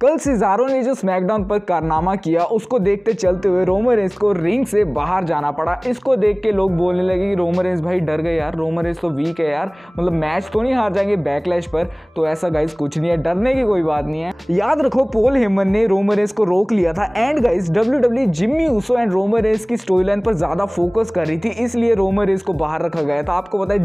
कल सिजारो ने जो स्मैकडाउन पर कारनामा किया, उसको देखते चलते हुए रोमर रेंस को रिंग से बाहर जाना पड़ा। इसको देख के लोग बोलने लगे कि रोमर रेंस भाई डर गए यार रोमर रेंस तो वीक है यार। मतलब मैच तो नहीं हार जाएँगे बैकलैश पर तो ऐसा गाइस कुछ नहीं है, डरने की कोई बात नहीं है। याद रखो पोल हेमन ने रोमर रेंस को रोक लिया था। And guys W W Jimmy Uso and Roman Reigns की स्टोरी लाइन पर ज़्यादा फोकस कर रही थी, इसलिए रोमर रेंस को बाहर रखा गया था। आपको पता है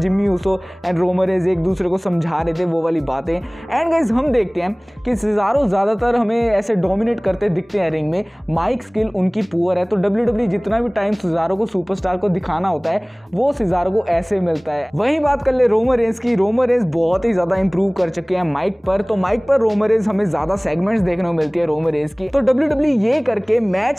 Jimmy Uso and Roman Reigns एक दूसरे को समझा रहे थे, वो वाली बातें। एंड गाइज़ हम देखते हैं कि सिजारो ज़्यादातर हमें ऐसे डोमिनेट करते दिखते हैं रिंग में। माइक स्किल उनकी पुअर है तो डब्ल्यू डब्ल्यू जितना भी टाइम सिजारो को सुपरस्टार को दिखाना होता है, वो सिजारो को ऐसे मिलता है। वही बात कर ले रोमर रेंस की रोमर रेंस बहुत ही ज़्यादा इंप्रूव कर चुके हैं माइक पर। तो माइक पर रोमर रेंस हमें ज़्यादा सेगमेंट्स देखने को मिलती है रोमर रेंस की। तो डब्ल्यू डब्ल्यू ये करके मैच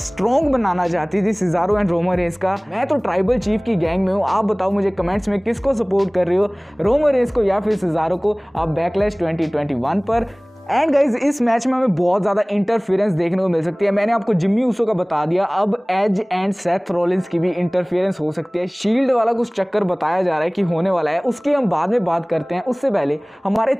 स्ट्रॉन्ग बनाना चाहती थी सिजारो एंड रोमर रेंस का। मैं तो ट्राइबल चीफ की गैंग में हूँ, आप बताओ मुझे कमेंट्स में किसको सपोर्ट कर रहे हो? रोमर रेंस को या फिर सिजारो को? आप बैकलैश 2021 पर एंड गाइज़ इस मैच में हमें बहुत ज़्यादा इंटरफेरेंस देखने को मिल सकती है। मैंने आपको जिम्मी ऊसो का बता दिया। अब एज एंड सेथ रोलिंस की भी इंटरफेरेंस हो सकती है। शील्ड वाला कुछ चक्कर बताया जा रहा है कि होने वाला है। उसकी हम बाद में बात करते हैं। उससे पहले हमारे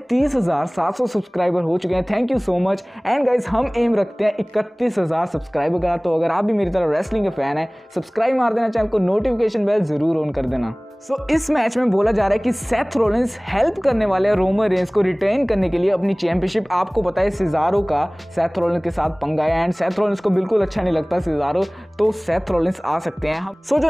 तीस हज़ार सात सौ सब्सक्राइबर हो चुके हैं। Thank you so much and guys हम एम रखते हैं इकतीस हज़ार सब्सक्राइबर का। तो अगर आप भी मेरी तरह रेसलिंग के फ़ैन है सब्सक्राइब मार देना। चैनल को नोटिफिकेशन बेल ज़रूर ऑन कर देना। सो so, इस मैच में बोला जा रहा है कि सेथ रोलिंस हेल्प करने वाले रोमर रेंस को रिटेन करने के लिए अपनी चैंपियनशिप आपको पता है सिजारो का सेथ रोलिंस के साथ पंगा है एंड सेथ रोलिंस को बिल्कुल अच्छा नहीं लगता सिजारो तो सेथ रोलिंस आ सकते हैं। हम सो so, जो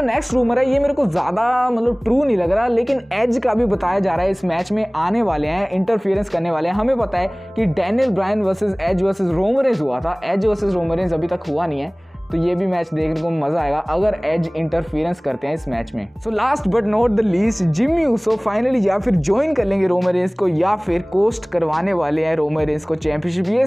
नेक्स्ट रूमर है ये मेरे को ज़्यादा मतलब ट्रू नहीं लग रहा लेकिन एज का भी बताया जा रहा है इस मैच में आने वाले हैं इंटरफियरेंस करने वाले हैं। हमें पता है कि Daniel Bryan versus Edge versus Roman Reigns हुआ था। एज वर्सेज रोमरेंस अभी तक हुआ नहीं है। तो ये भी मैच देखने को मज़ा आएगा अगर एज इंटरफियरेंस करते हैं इस मैच में। So last but not the least Jimmy Uso finally या फिर ज्वाइन कर लेंगे रोमरेंस को या फिर कोस्ट करवाने वाले हैं रोमरेंस को चैंपियनशिप ये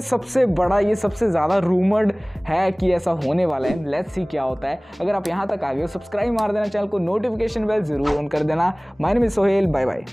सबसे बड़ा, ये सबसे ज़्यादा रूमर्ड है कि ऐसा होने वाला है। लेट्स सी क्या होता है। अगर आप यहाँ तक आ गए हो सब्सक्राइब मार देना, चैनल को नोटिफिकेशन बेल ज़रूर ऑन कर देना। My name is Sohail bye bye